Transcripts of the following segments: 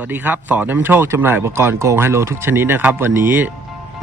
วัสดีครับ สอนน้ำโชคจำหน่ายอุปกรณ์โกงไฮโลทุกชนิดนะครับ วันนี้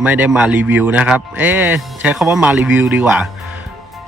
ไม่ได้มารีวิวนะครับ เอ๊ใช้คำว่ามารีวิวดีกว่า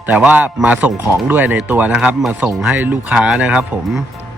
แต่ว่ามาส่งของด้วยในตัวนะครับ มาส่งให้ลูกค้านะครับ ผม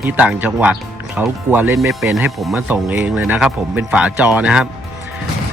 ที่ต่างจังหวัดเขากลัวเล่นไม่เป็นให้ผมมาส่งเองเลยนะครับ ผมเป็นฝาจอนะครับ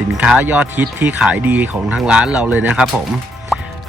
สินค้ายอดฮิตที่ขายดีของทางร้านเราเลยนะครับ ผม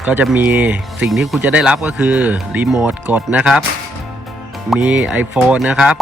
ก็จะมีสิ่งที่คุณจะได้รับก็คือรีโมทกดนะครับ มี iPhone นะครับ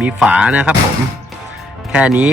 มีฝานะครับผม ค่นี้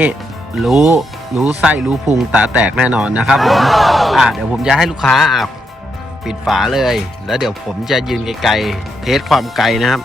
รู้รู้ไส้รู้พุงตาแตกแน่นอนนะครับผมอะเดี๋ยวผมจะให้ลูกค้าอะปิดฝาเลย แล้วเดี๋ยวผมจะยืนไกลๆเทสความไกลนะครับ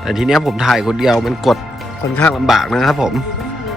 แต่ทีเนี้ยผมถ่ายคนเดียวมันกดค่อนข้างลำบากนะครับ ผม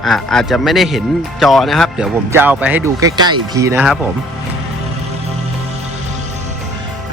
อะอาจจะไม่ได้เห็นจอนะครับ เดี๋ยวผมจะเอาไปให้ดูใกล้ๆอีกทีนะครับผม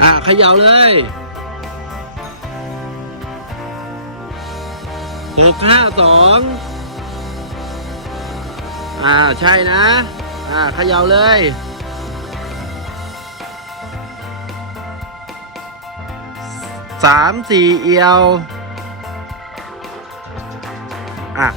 อะเขย่าเลยหกห้าสอง อ่าใช่นะ อ่าเขย่าเลย สามสี่เอียว อะ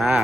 อ่า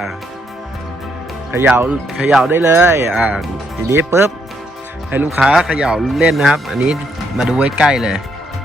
เขย่าเขย่าได้เลย อ่าทีนี้ปุ๊บ ให้ลูกค้าเขย่าเล่นนะครับ อันนี้มาดูไว้ใกล้เลย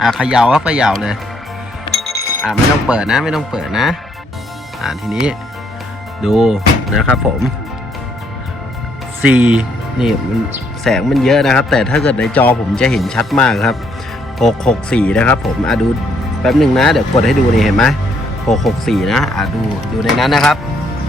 อ่าเขย่าครับเขย่าเลย อ่าไม่ต้องเปิดนะ ไม่ต้องเปิดนะ อ่าทีนี้ ดูนะครับผม4นี่มันแสงมันเยอะนะครับ แต่ถ้าเกิดในจอผมจะเห็นชัดมากครับ 664 นะครับผมอะดูแป๊บหนึ่งนะ เดี๋ยวกดให้ดูนี่เห็นไหม664 นะอะดูดูในนั้นนะครับ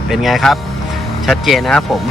เป็นไงครับ ชัดเจนนะครับผม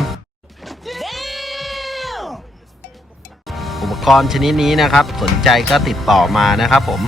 อุปกรณ์ชนิดนี้นะครับ สนใจก็ติดต่อมานะครับผม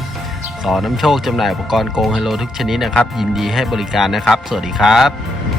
สอนน้ำโชคจำหน่ายอุปกรณ์โกงไฮโลทุกชนิดนะครับ ยินดีให้บริการนะครับ สวัสดีครับ